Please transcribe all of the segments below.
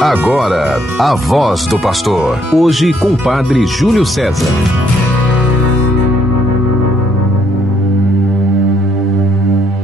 Agora, a voz do pastor. Hoje com o padre Júlio César.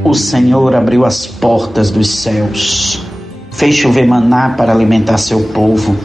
O Senhor abriu as portas dos céus, fez chover maná para alimentar seu povo,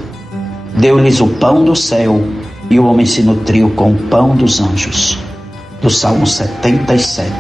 deu-lhes o pão do céu e o homem se nutriu com o pão dos anjos. Do Salmo 77.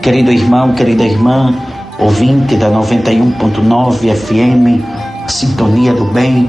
Querido irmão, querida irmã, ouvinte da 91.9 FM, Sintonia do Bem,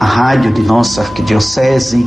a rádio de nossa arquidiocese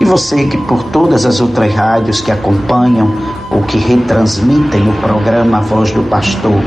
e você que por todas as outras rádios que acompanham ou que retransmitem o programa Voz do Pastor.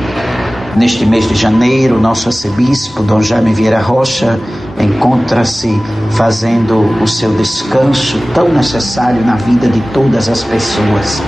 Neste mês de janeiro, nosso arcebispo, Dom Jaime Vieira Rocha, encontra-se fazendo o seu descanso tão necessário na vida de todas as pessoas.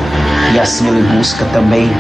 E assim ele busca também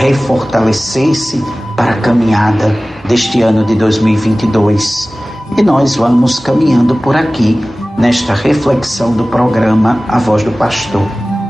refortalecer-se para a caminhada deste ano de 2022. E nós vamos caminhando por aqui nesta reflexão do programa A Voz do Pastor.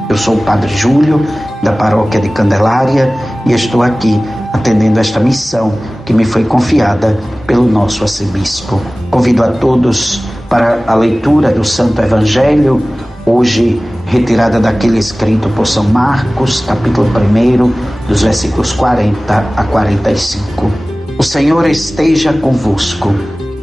Eu sou o Padre Júlio, da paróquia de Candelária, e estou aqui atendendo esta missão que me foi confiada pelo nosso arcebispo. Convido a todos para a leitura do Santo Evangelho, hoje retirada daquele escrito por São Marcos, capítulo 1, dos versículos 40 a 45. O Senhor esteja convosco,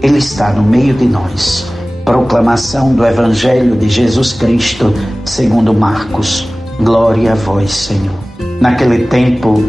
Ele está no meio de nós. Proclamação do Evangelho de Jesus Cristo, segundo Marcos. Glória a vós, Senhor. Naquele tempo,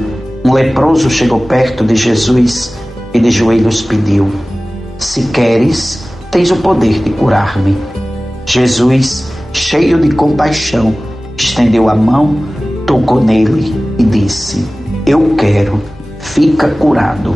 um leproso chegou perto de Jesus e de joelhos pediu: Se queres, tens o poder de curar-me. Jesus, cheio de compaixão, estendeu a mão, tocou nele e disse: Eu quero, fica curado.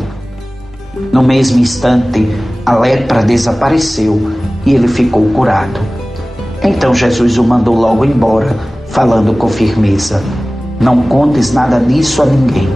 No mesmo instante, a lepra desapareceu e ele ficou curado. Então Jesus o mandou logo embora, falando com firmeza: Não contes nada disso a ninguém.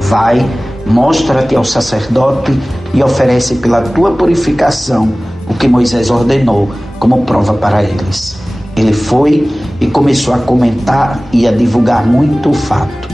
Vai, mostra-te ao sacerdote e oferece pela tua purificação o que Moisés ordenou como prova para eles. Ele foi e começou a comentar e a divulgar muito o fato.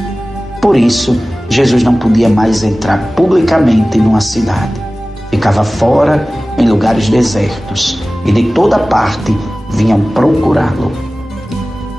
Por isso, Jesus não podia mais entrar publicamente numa cidade. Ficava fora em lugares desertos e de toda parte vinham procurá-lo.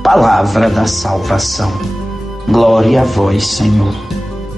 Palavra da salvação. Glória a vós, Senhor.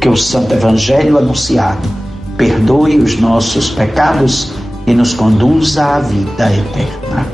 Que o Santo Evangelho anunciado perdoe os nossos pecados e nos conduza à vida eterna.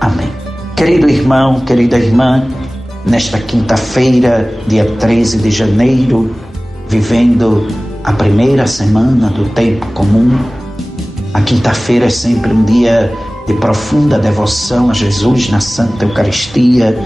Amém. Querido irmão, querida irmã, nesta quinta-feira, dia 13 de janeiro, vivendo a primeira semana do tempo comum. A quinta-feira é sempre um dia de profunda devoção a Jesus na Santa Eucaristia.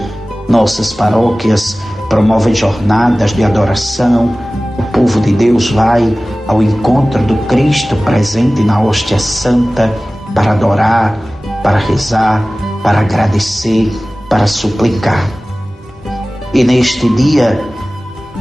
Nossas paróquias promovem jornadas de adoração. O povo de Deus vai ao encontro do Cristo presente na hóstia santa para adorar, para rezar, para agradecer, para suplicar. E neste dia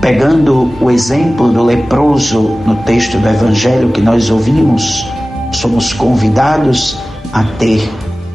Pegando o exemplo do leproso no texto do Evangelho que nós ouvimos, somos convidados a ter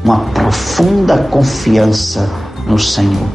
uma profunda confiança no Senhor,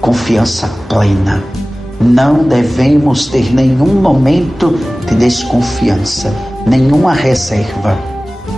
confiança plena. Não devemos ter nenhum momento de desconfiança, nenhuma reserva.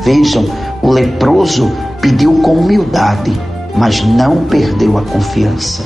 Vejam, o leproso pediu com humildade, mas não perdeu a confiança.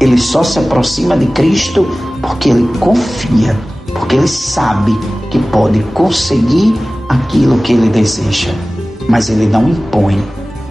Ele só se aproxima de Cristo porque ele confia, porque ele sabe que pode conseguir aquilo que ele deseja. Mas ele não impõe,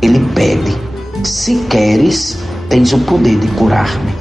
ele pede: Se queres, tens o poder de curar-me.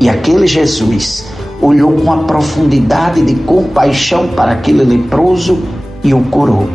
E aquele Jesus olhou com a profundidade de compaixão para aquele leproso e o curou.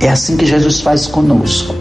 É assim que Jesus faz conosco,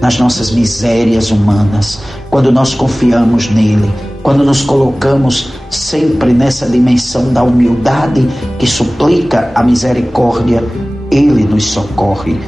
nas nossas misérias humanas, quando nós confiamos nele, quando nos colocamos sempre nessa dimensão da humildade que suplica a misericórdia, Ele nos socorre.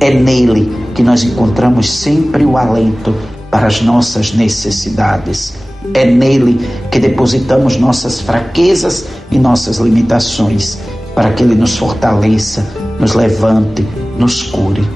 É nele que nós encontramos sempre o alento para as nossas necessidades. É nele que depositamos nossas fraquezas e nossas limitações, para que Ele nos fortaleça, nos levante, nos cure.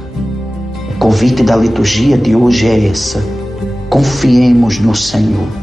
O convite da liturgia de hoje é essa. Confiemos no Senhor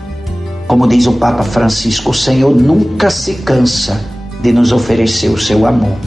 como diz o Papa Francisco, o Senhor nunca se cansa de nos oferecer o seu amor.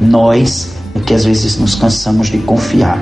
Nós é que às vezes nos cansamos de confiar.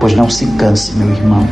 Pois não se canse, meu irmão.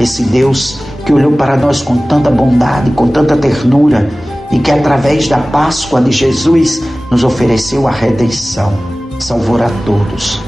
Esse Deus que olhou para nós com tanta bondade, com tanta ternura e que através da Páscoa de Jesus nos ofereceu a redenção, salvou a todos.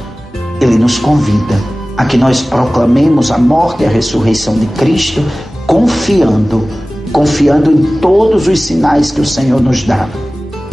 Ele nos convida a que nós proclamemos a morte e a ressurreição de Cristo, confiando, confiando em todos os sinais que o Senhor nos dá.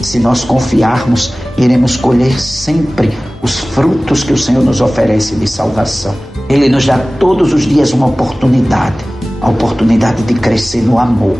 Se nós confiarmos, iremos colher sempre os frutos que o Senhor nos oferece de salvação. Ele nos dá todos os dias uma oportunidade, a oportunidade de crescer no amor.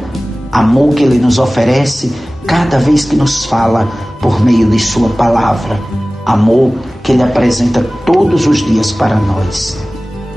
Amor que Ele nos oferece cada vez que nos fala por meio de Sua palavra. Amor que Ele apresenta todos os dias para nós.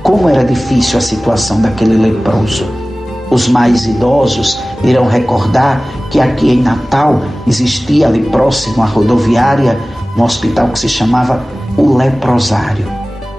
Como era difícil a situação daquele leproso. Os mais idosos irão recordar que aqui em Natal existia ali próximo à rodoviária um hospital que se chamava o Leprosário.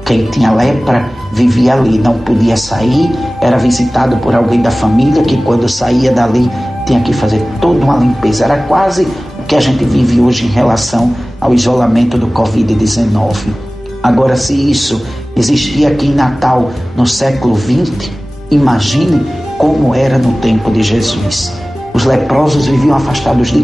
Quem tinha lepra vivia ali, não podia sair, era visitado por alguém da família que, quando saía dali, tinha que fazer toda uma limpeza. Era quase o que a gente vive hoje em relação ao isolamento do Covid-19. Agora, se isso existia aqui em Natal no século XX, imagine como era no tempo de Jesus. Os leprosos viviam afastados de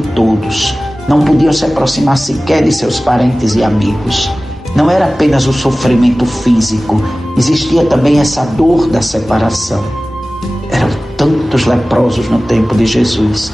todos, não podiam se aproximar sequer de seus parentes e amigos. Não era apenas o sofrimento físico, existia também essa dor da separação. Eram tantos leprosos no tempo de Jesus.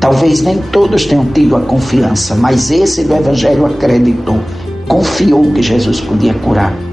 Talvez nem todos tenham tido a confiança, mas esse do Evangelho acreditou, confiou que Jesus podia curar.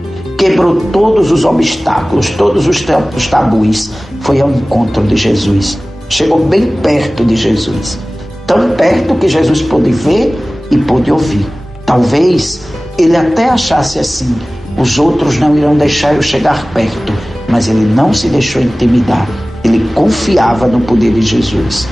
Quebrou todos os obstáculos, todos os tabus, foi ao encontro de Jesus. Chegou bem perto de Jesus. Tão perto que Jesus pôde ver e pôde ouvir. Talvez ele até achasse assim: os outros não irão deixar eu chegar perto, mas ele não se deixou intimidar. Ele confiava no poder de Jesus.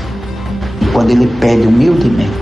E quando ele pede humildemente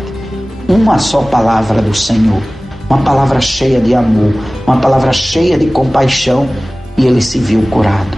uma só palavra do Senhor, uma palavra cheia de amor, uma palavra cheia de compaixão, e ele se viu curado.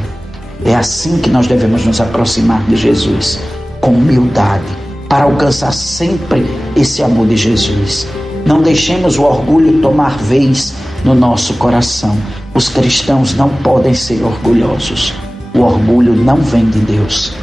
É assim que nós devemos nos aproximar de Jesus, com humildade, para alcançar sempre esse amor de Jesus. Não deixemos o orgulho tomar vez no nosso coração. Os cristãos não podem ser orgulhosos. O orgulho não vem de Deus.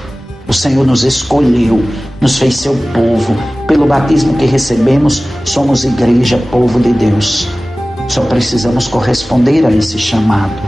O Senhor nos escolheu, nos fez seu povo. Pelo batismo que recebemos, somos igreja, povo de Deus. Só precisamos corresponder a esse chamado.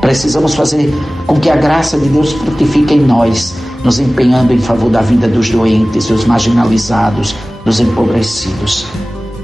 Precisamos fazer com que a graça de Deus frutifique em nós, nos empenhando em favor da vida dos doentes, dos marginalizados, dos empobrecidos.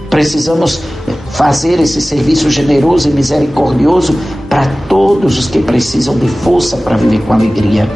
Precisamos fazer esse serviço generoso e misericordioso para todos os que precisam de força para viver com alegria.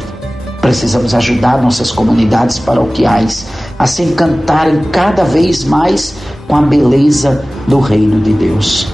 Precisamos ajudar nossas comunidades paroquiais a se encantarem cada vez mais com a beleza do reino de Deus.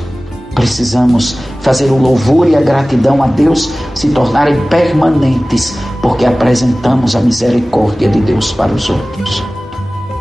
Precisamos fazer o louvor e a gratidão a Deus se tornarem permanentes, porque apresentamos a misericórdia de Deus para os outros.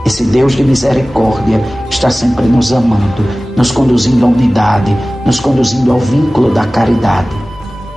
Esse Deus de misericórdia está sempre nos amando, nos conduzindo à unidade, nos conduzindo ao vínculo da caridade.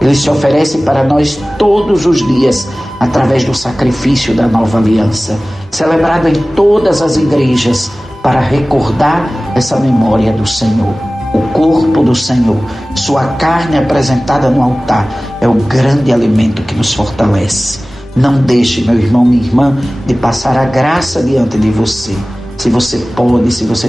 Ele se oferece para nós todos os dias através do sacrifício da nova aliança, celebrado em todas as igrejas para recordar essa memória do Senhor. O corpo do Senhor, sua carne apresentada no altar, é o grande alimento que nos fortalece. Não deixe, meu irmão, minha irmã, de passar a graça diante de você. Se você pode, se você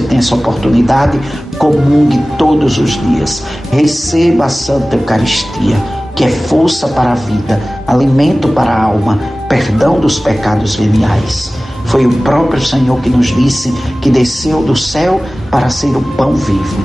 tem essa oportunidade, comungue todos os dias. Receba a Santa Eucaristia, que é força para a vida, alimento para a alma, perdão dos pecados veniais. Foi o próprio Senhor que nos disse que desceu do céu para ser o pão vivo.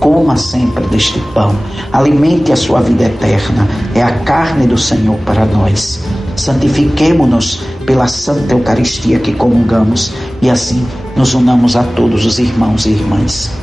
Coma sempre deste pão, alimente a sua vida eterna, é a carne do Senhor para nós. Santifiquemo-nos pela Santa Eucaristia que comungamos e assim nos unamos a todos os irmãos e irmãs.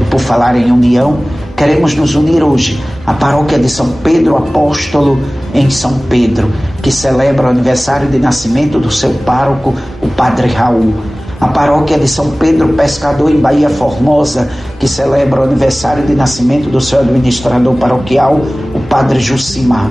E por falar em união, queremos nos unir hoje à paróquia de São Pedro Apóstolo em São Pedro, que celebra o aniversário de nascimento do seu pároco, o Padre Raul a paróquia de São Pedro Pescador em Bahia Formosa, que celebra o aniversário de nascimento do seu administrador paroquial, o Padre Jucimar.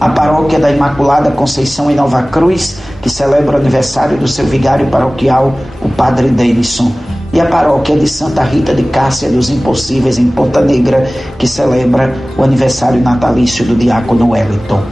A paróquia da Imaculada Conceição em Nova Cruz, que celebra o aniversário do seu vigário paroquial, o Padre Denison. E a paróquia de Santa Rita de Cássia dos Impossíveis em Ponta Negra, que celebra o aniversário natalício do diácono Wellington.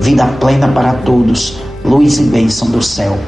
Vida plena para todos, luz e bênção do céu.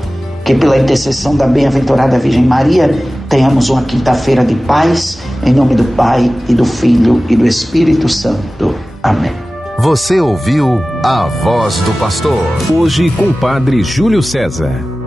Que pela intercessão da bem-aventurada Virgem Maria tenhamos uma quinta-feira de paz, em nome do Pai e do Filho e do Espírito Santo. Amém. Você ouviu a voz do pastor. Hoje com o Padre Júlio César.